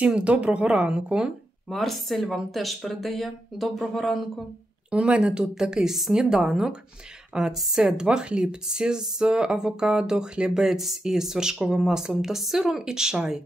Всім доброго ранку. Марсель вам теж передає доброго ранку. У мене тут такий сніданок. Це два хлібці з авокадо, хлібець із вершковим маслом та сиром і чай.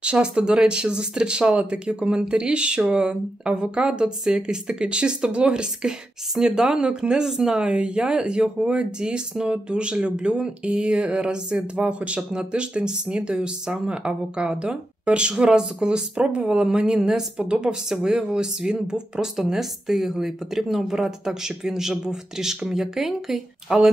Часто, до речі, зустрічала такі коментарі, що авокадо це якийсь такий чисто блогерський сніданок. Не знаю. Я його дійсно дуже люблю і рази два, хоча б на тиждень, снідаю саме авокадо. Першого разу, коли спробувала, мені не сподобався, виявилось, він був просто не стиглий. Потрібно обирати так, щоб він вже був трішки м'якенький, але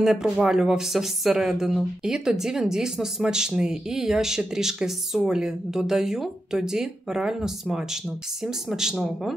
не провалювався всередину. І тоді він дійсно смачний. І я ще трішки солі додаю, тоді реально смачно. Всім смачного!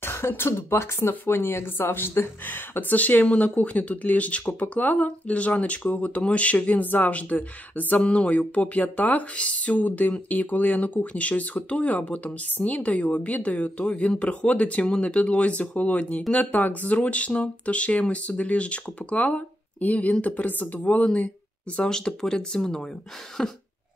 Тут бакс на фоні, як завжди. Оце ж я йому на кухню тут ліжечко поклала, ліжаночку його, тому що він завжди за мною по п'ятах всюди. І коли я на кухні щось готую або там снідаю, обідаю, то він приходить йому на підлозі холодній. Не так зручно, тож я йому сюди ліжечко поклала, і він тепер задоволений завжди поряд зі мною.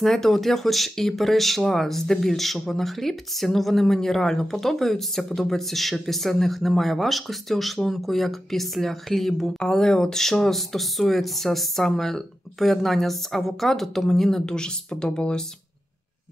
Знаєте, от я хоч і перейшла здебільшого на хлібці, ну вони мені реально подобаються. Подобається, що після них немає важкості у шлунку, як після хлібу. Але от що стосується саме поєднання з авокадо, то мені не дуже сподобалось.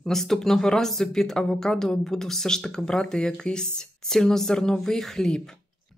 Наступного разу під авокадо буду все ж таки брати якийсь цільнозерновий хліб.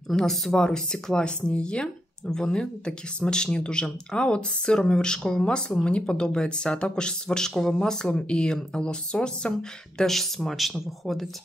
У нас у варусі класні є. Вони такі смачні дуже. А от з сиром і вершковим маслом мені подобається, а також з вершковим маслом і лососем теж смачно виходить.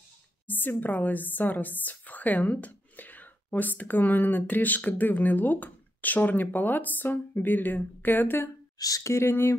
Зібралась зараз в хенд. Ось такий у мене трішки дивний лук, чорні палаццо, білі кеди шкіряні,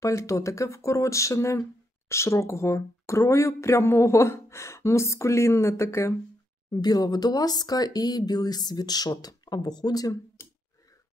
пальто таке вкорочене, широкого крою, прямого, мускулінне таке, біла водолазка і білий світшот або худі.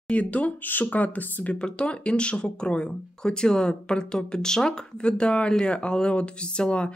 Іду шукати собі пальто іншого крою. Хотіла пальто піджак в ідеалі, але от взяла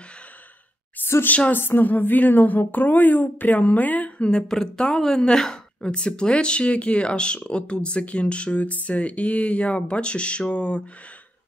сучасного вільного крою, пряме, неприталене. Оці плечі, які аж отут закінчуються. І я бачу, що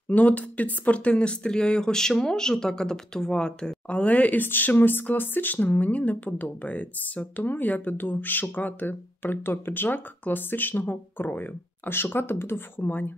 Ну, от під спортивний стиль я його ще можу так адаптувати, але із чимось класичним мені не подобається. Тому я піду шукати пальто піджак класичного крою. А шукати буду в хумані.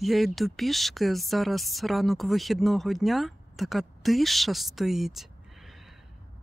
Я йду пішки, зараз ранок вихідного дня, така тиша стоїть.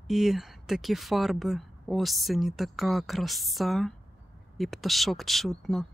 І такі фарби осені, така краса, і пташок чутно.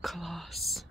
Клас.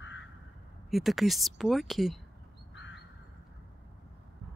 І такий спокій.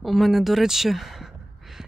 У мене, до речі,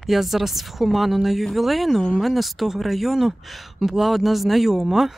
я зараз в Хуману на ювілейну. У мене з того району була одна знайома.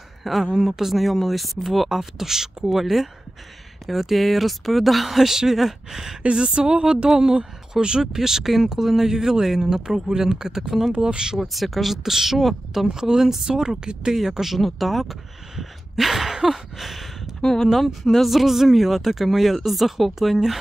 Ми познайомились в автошколі. І от я їй розповідала, що я зі свого дому ходжу пішки інколи на ювілейну, на прогулянки. Так вона була в шоці. Каже, ти що, там хвилин 40 іти? Я кажу, ну так. Вона не зрозуміла таке моє захоплення.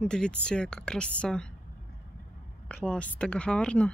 Дивіться, яка краса. Клас, так гарно.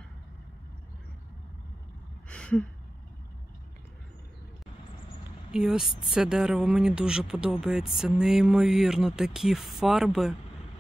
І ось це дерево мені дуже подобається. Неймовірно, такі фарби.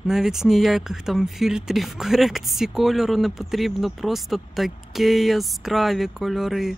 Навіть ніяких там фільтрів, корекції кольору не потрібно, просто такі яскраві кольори.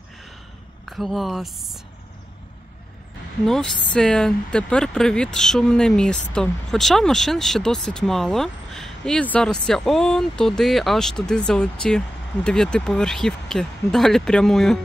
Клас. Ну, все, тепер привіт, шумне місто. Хоча машин ще досить мало. І зараз я он туди, аж туди за оті дев'ятиповерхівки. Далі прямую.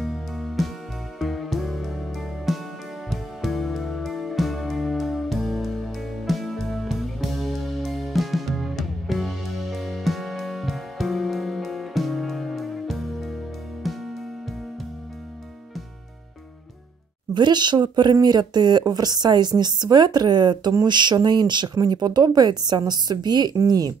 Вирішила переміряти оверсайзні светри, тому що на інших мені подобається, на собі ні.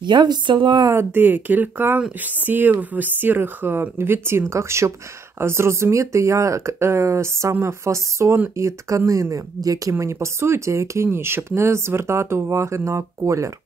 Я взяла декілька всі в сірих е, відтінках, щоб е, зрозуміти, як е, саме фасон і тканини, які мені пасують, а які ні, щоб не звертати уваги на колір.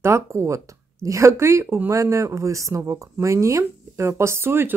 Так от, який у мене висновок? Мені пасують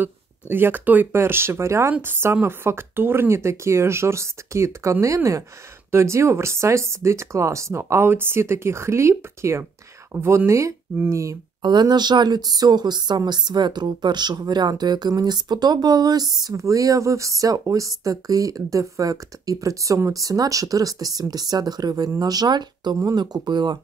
як той перший варіант, саме фактурні такі жорсткі тканини, тоді оверсайз сидить класно. А оці такі хлібки, вони ні. Але, на жаль, у цього саме светру у першого варіанту, який мені сподобалось, виявився ось такий дефект. І при цьому ціна 470 гривень. На жаль, тому не купила.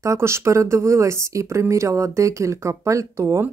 Також передивилась і приміряла декілька пальто.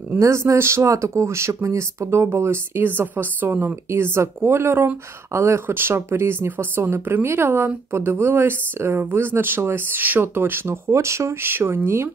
Не знайшла такого, щоб мені сподобалось і за фасоном, і за кольором, але, хоча б різні фасони приміряла, подивилась, е, визначилась, що точно хочу, що ні.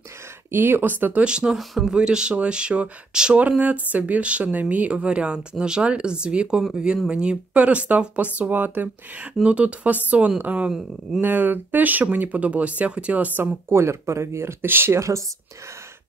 І остаточно вирішила, що чорне це більше не мій варіант. На жаль, з віком він мені перестав пасувати. Ну тут фасон е, не те, що мені подобалось, я хотіла сам колір перевірити ще раз.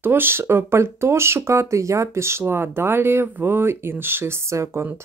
Тож, е, пальто шукати я пішла далі в інший секонд.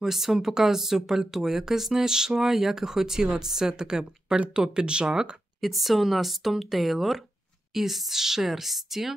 Ось вам показую пальто, яке знайшла. Як і хотіла, це таке пальто-піджак. І це у нас Том Тейлор із шерсті.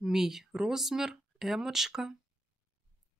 Мій розмір, емочка.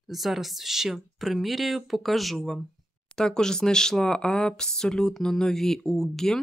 Зараз ще приміряю, покажу вам. Також знайшла абсолютно нові угі,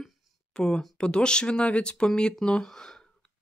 по подошві навіть помітно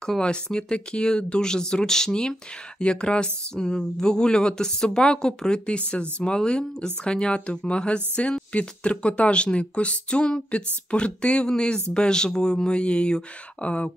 класні такі, дуже зручні. Якраз вигулювати собаку, пройтися з малим, зганяти в магазин під трикотажний костюм, під спортивний, з бежевою моєю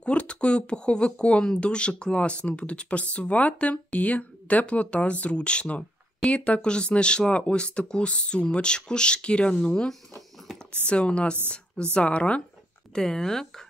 курткою пуховиком. Дуже класно будуть пасувати і тепло та зручно. І також знайшла ось таку сумочку шкіряну. Це у нас Зара. Так.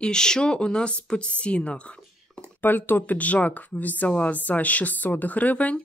І що у нас по цінах? Пальто піджак взяла за 600 гривень.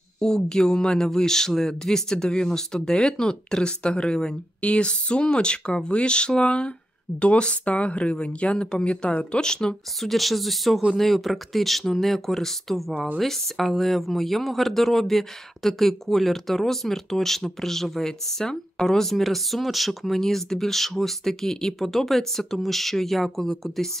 Угі у мене вийшли 299, ну, 300 гривень. І сумочка вийшла до 100 гривень. Я не пам'ятаю точно. Судячи з усього, нею практично не користувались, але в моєму гардеробі такий колір та розмір точно приживеться. А розміри сумочок мені здебільшого ось такі і подобаються, тому що я, коли кудись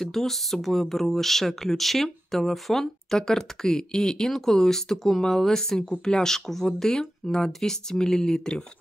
іду, з собою беру лише ключі, телефон та картки. І інколи ось таку малесеньку пляшку води на 200 мл.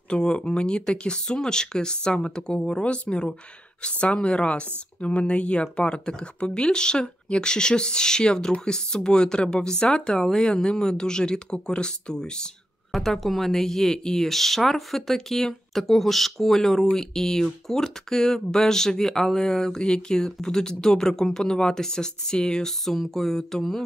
То мені такі сумочки саме такого розміру в самий раз. У мене є пара таких побільше. Якщо щось ще вдруг із собою треба взяти, але я ними дуже рідко користуюсь. А так у мене є і шарфи такі, такого ж кольору, і куртки бежеві, але які будуть добре компонуватися з цією сумкою, тому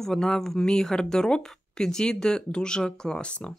вона в мій гардероб підійде дуже класно.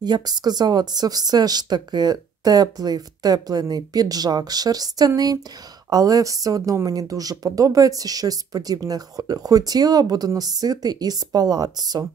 Я б сказала, це все ж таки теплий втеплений піджак шерстяний, але все одно мені дуже подобається щось подібне хотіла, буду носити із палаццо.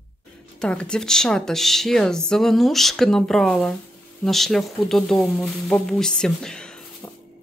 Так, дівчата, ще зеленушки набрала на шляху додому в бабусі.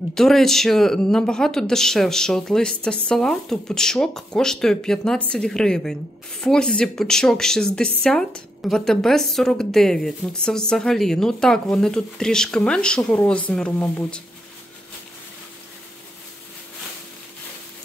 До речі, набагато дешевше от листя салату пучок коштує 15 гривень. В фозі пучок 60, в АТБ 49. Ну це взагалі. Ну так, вони тут трішки меншого розміру, мабуть.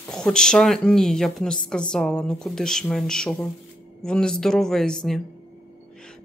Хоча ні, я б не сказала, ну куди ж меншого? Вони здоровезні.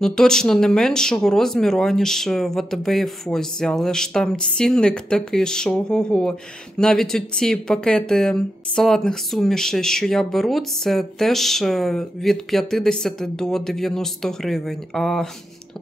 Ну, точно не меншого розміру, аніж е, в АТБ і Фозі, але ж там цінник такий, що ого. Навіть ці пакети салатних сумішей, що я беру, це теж е, від 50 до 90 гривень. А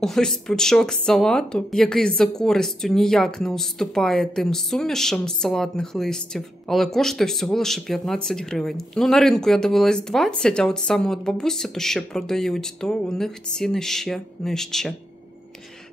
Ось пучок салату, який за користю ніяк не уступає тим сумішам салатних листів, але коштує всього лише 15 гривень. Ну, на ринку я дивилась 20, а от саме от бабусі, то ще продають, то у них ціни ще нижче.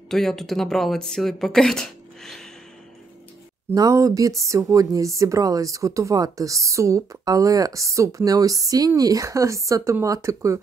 То я тут і набрала цілий пакет. На обід сьогодні зібралась готувати суп, але суп не осінній за тематикою,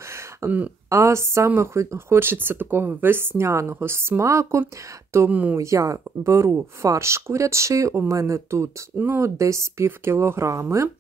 а саме хочеться такого весняного смаку. Тому я беру фарш курячий, у мене тут ну, десь пів кілограми,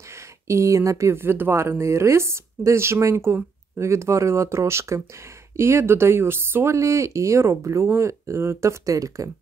і напіввідварений рис, десь жменьку відварила трошки. І додаю солі і роблю е, тефтельки.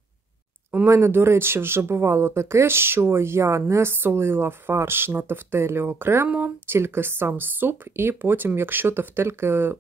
У мене, до речі, вже бувало таке, що я не солила фарш на тефтелі окремо, тільки сам суп, і потім, якщо тефтельки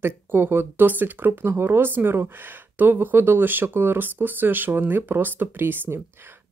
такого досить крупного розміру, то виходило, що коли розкусуєш, вони просто прісні.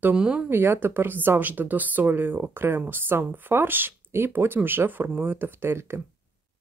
Тому я тепер завжди досолюю окремо сам фарш і потім вже формую тефтельки.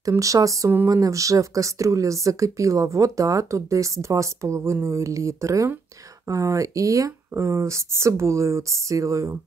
Тим часом у мене вже в кастрюлі закипіла вода, тут десь 2,5 літри і е, з цибулею цілою.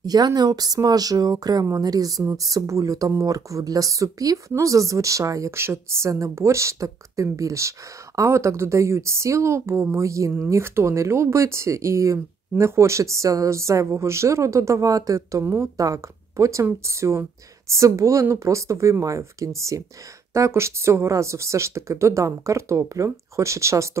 Я не обсмажую окремо нарізану цибулю та моркву для супів, ну, зазвичай, якщо це не борщ, так тим більш. А отак додаю цілу, бо мої ніхто не любить і не хочеться зайвого жиру додавати, тому так, потім цю цибулину просто виймаю в кінці. Також цього разу все ж таки додам картоплю, хоч і часто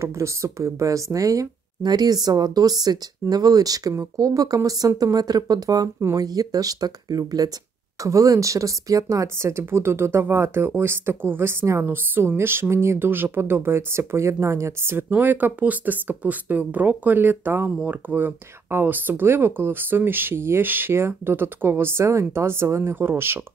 роблю супи без неї. Нарізала досить невеличкими кубиками, сантиметри по два, мої теж так люблять. Хвилин через 15 буду додавати ось таку весняну суміш. Мені дуже подобається поєднання цвітної капусти з капустою брокколі та морквою. А особливо, коли в суміші є ще додатково зелень та зелений горошок.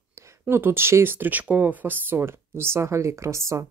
Ну, тут ще й стрічкова фасоль, взагалі краса.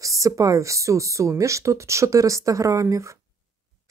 Всипаю всю суміш, тут 400 грамів.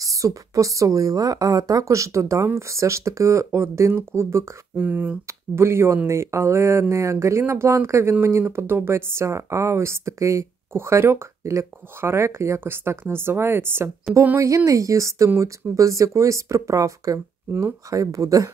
Суп посолила, а також додам все ж таки один кубик бульйонний, але не Галіна Бланка, він мені не подобається, а ось такий кухарьок, або кухарек, якось так називається. Бо мої не їстимуть без якоїсь приправки. Ну, хай буде.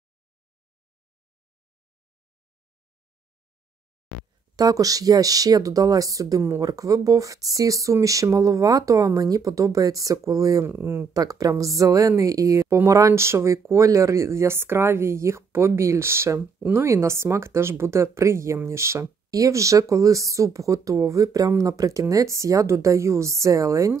Також я ще додала сюди моркви, бо в цій суміші маловато, а мені подобається, коли так прям зелений і помаранчевий колір, яскраві їх побільше. Ну і на смак теж буде приємніше. І вже коли суп готовий, прямо наприкінець я додаю зелень,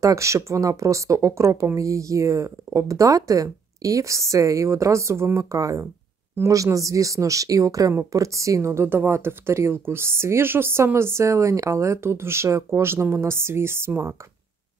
так, щоб вона просто окропом її обдати, і все, і одразу вимикаю. Можна, звісно ж, і окремо порційно додавати в тарілку свіжу саме зелень, але тут вже кожному на свій смак.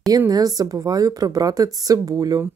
І не забуваю прибрати цибулю.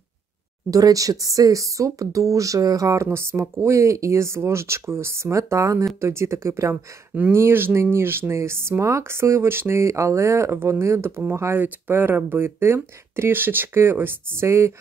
До речі, цей суп дуже гарно смакує із ложечкою сметани. Тоді такий прям ніжний ніжний смак сливочний, але вони допомагають перебити трішечки ось цей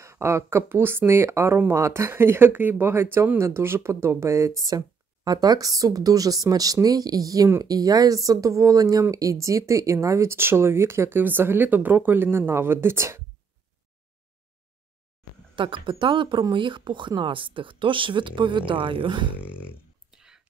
капусний аромат, який багатьом не дуже подобається. А так, суп дуже смачний, їм і я із задоволенням, і діти, і навіть чоловік, який взагалі то броколі ненавидить. Так, питали про моїх пухнастих, тож відповідаю.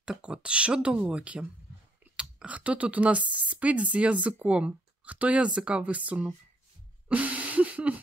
Так от, щодо Локі. Хто тут у нас спить з язиком? Хто язика висунув?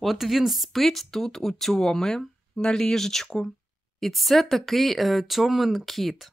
От він спить тут у тьоми на ліжечку. І це такий е, тьомин кіт.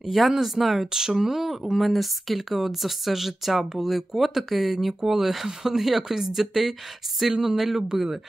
Я не знаю, чому у мене скільки от за все життя були котики, ніколи вони якось дітей сильно не любили.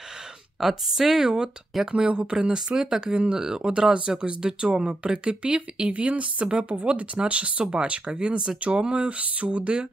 А цей, от, як ми його принесли, так він одразу якось до тьоми прикипів, і він себе поводить, наче собачка. Він за тьомою всюди,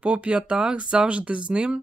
по п'ятах, завжди з ним.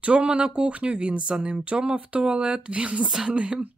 Тьома на кухню, він за ним, Тьома в туалет, він за ним.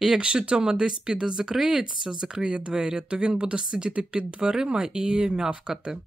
І якщо Тьома десь піде закриється, закриє двері, то він буде сидіти під дверима і мявкати,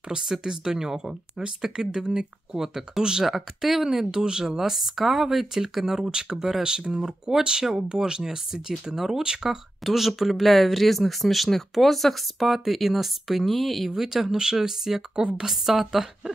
проситись до нього. Ось такий дивний котик. Дуже активний, дуже ласкавий, тільки на ручки береш, він муркоче, обожнює сидіти на ручках. Дуже полюбляє в різних смішних позах спати і на спині, і витягнувшись, як ковбасата.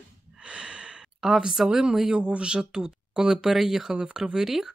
А взяли ми його вже тут. Коли переїхали в Кривий Ріг,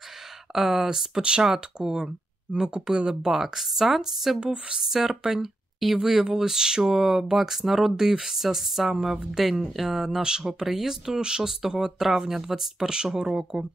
спочатку ми купили Бакс Санс, це був серпень. І виявилось, що Бакс народився саме в день е, нашого приїзду, 6 травня 2021 року.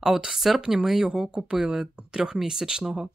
А от в серпні ми його купили трьохмісячного.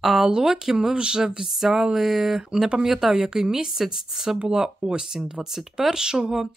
А Локі ми вже взяли, не пам'ятаю, який місяць, це була осінь 21-го.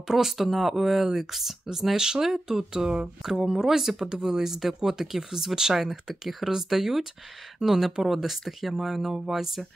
Просто на OLX знайшли тут в Кривому Розі, подивились, де котиків звичайних таких роздають. Ну, не породистих, я маю на увазі.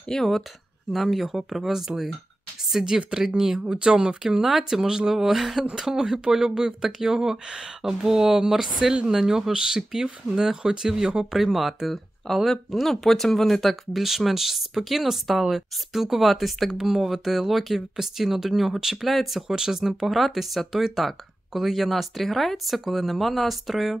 І от нам його привезли. Сидів три дні у цьому в кімнаті, можливо, тому і полюбив так його, бо Марсель на нього шипів, не хотів його приймати. Але ну, потім вони так більш-менш спокійно стали спілкуватись, так би мовити. Локі постійно до нього чіпляється, хоче з ним погратися, то і так. Коли є настрій, грається, коли нема настрою,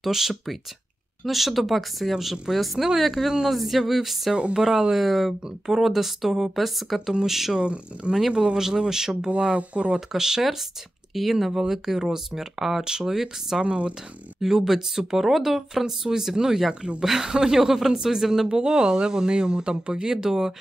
то шипить. Ну, щодо Бакса, я вже пояснила, як він у нас з'явився. Обирали породистого песика, тому що мені було важливо, щоб була коротка шерсть і невеликий розмір. А чоловік саме от любить цю породу французів. Ну, як любить, у нього французів не було, але вони йому там по відео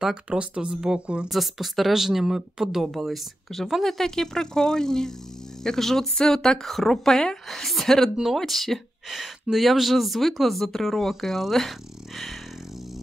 так просто збоку за спостереженнями подобались. Каже, вони такі прикольні. Я кажу, оце отак хропе серед ночі. Ну, я вже звикла за три роки, але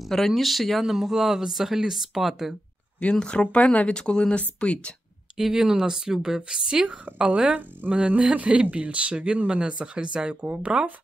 раніше я не могла взагалі спати. Він хропе навіть коли не спить. І він у нас любить всіх, але мене не найбільше. Він мене за хазяйку обрав.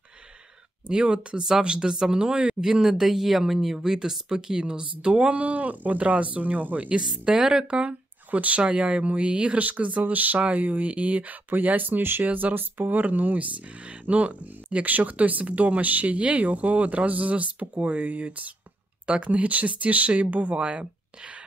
І от завжди за мною він не дає мені вийти спокійно з дому. Одразу у нього істерика. Хоча я йому і іграшки залишаю, і пояснюю, що я зараз повернусь. Ну, якщо хтось вдома ще є, його одразу заспокоюють. Так найчастіше і буває.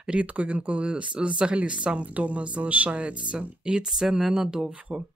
Рідко він коли взагалі сам вдома залишається, і це ненадовго.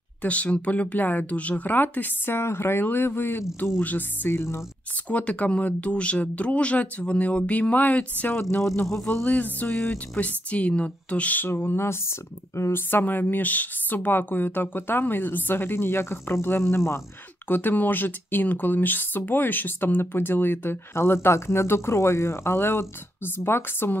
Теж він полюбляє дуже гратися, грайливий дуже сильно. З котиками дуже дружать, вони обіймаються, одне одного вилизують постійно. Тож у нас е, саме між собакою та котами взагалі ніяких проблем нема. Коти можуть інколи між собою щось там не поділити, але так, не до крові. Але от з Баксом у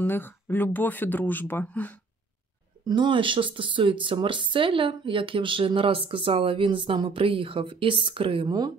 них любов і дружба. Ну, а що стосується Марселя, як я вже не раз сказала, він з нами приїхав із Криму.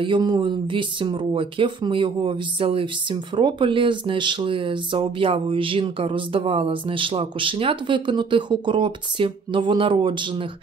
Йому 8 років. Ми його взяли в Сімферополі, знайшли за об'явою. Жінка роздавала, знайшла кошенят викинутих у коробці новонароджених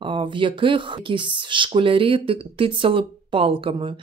в яких якісь школярі тицяли палками.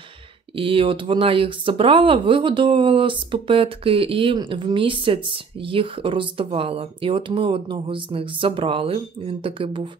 І от вона їх забрала, вигодовувала з пипетки і в місяць їх роздавала. І от ми одного з них забрали. Він такий був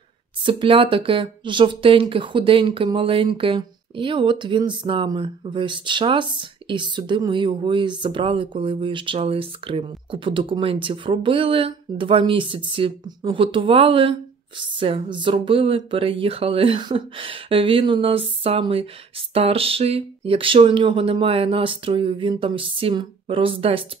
цепля, таке жовтеньке, худеньке, маленьке. І от він з нами весь час, і сюди ми його і забрали, коли виїжджали з Криму. Купу документів робили, два місяці готували. Все, зробили, переїхали. Він у нас самий старший. Якщо у нього немає настрою, він там всім роздасть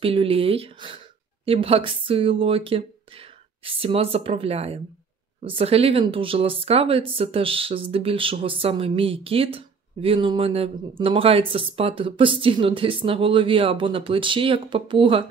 пілюлей і баксу локі. Всіма заправляє. Взагалі він дуже ласкавий, це теж здебільшого саме мій кіт. Він у мене намагається спати постійно десь на голові або на плечі, як папуга.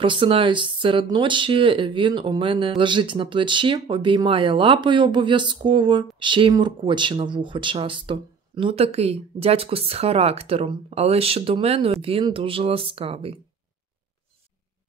Просинаюсь серед ночі, він у мене лежить на плечі, обіймає лапою обов'язково, ще й муркоче на вухо часто. Ну, такий дядько з характером, але щодо мене він дуже ласкавий.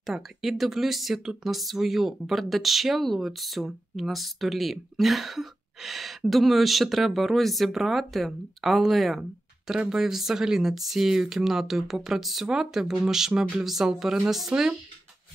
Так, і дивлюсь я тут на свою бардачеллу цю на столі. Думаю, що треба розібрати, але треба і взагалі над цією кімнатою попрацювати, бо ми ж меблі в зал перенесли.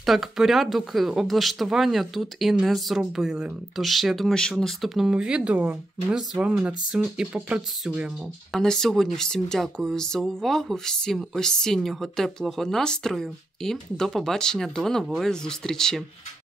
Так, порядок облаштування тут і не зробили. Тож, я думаю, що в наступному відео ми з вами над цим і попрацюємо. А на сьогодні всім дякую за увагу, всім осіннього теплого настрою і до побачення до нової зустрічі!